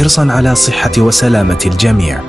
حرصا على صحة وسلامة الجميع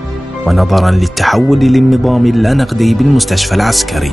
ونظرا للتحول للنظام اللانقدي بالمستشفى العسكري.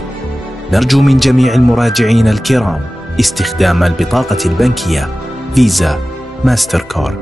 نرجو من جميع المراجعين الكرام استخدام البطاقة البنكية فيزا ماستر كارد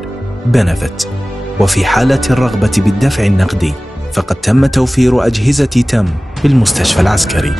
بنفت وفي حالة الرغبة بالدفع النقدي فقد تم توفير أجهزة ATM بالمستشفى العسكري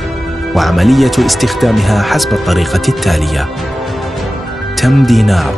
وعملية استخدامها حسب الطريقة التالية. تم دينار.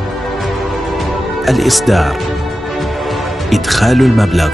الإصدار. إدخال المبلغ.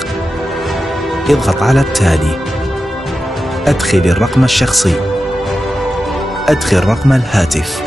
اضغط على التالي. أدخل الرقم الشخصي. أدخل رقم الهاتف.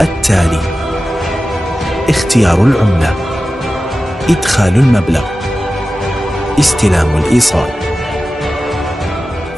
التالي. اختيار العملة. إدخال المبلغ. استلام الإيصال.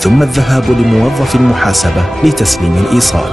ثم الذهاب لموظف المحاسبة لتسليم الإيصال.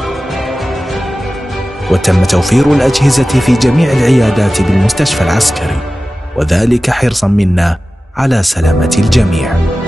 وتم توفير الأجهزة في جميع العيادات بالمستشفى العسكري. وذلك حرصا منا على سلامة الجميع.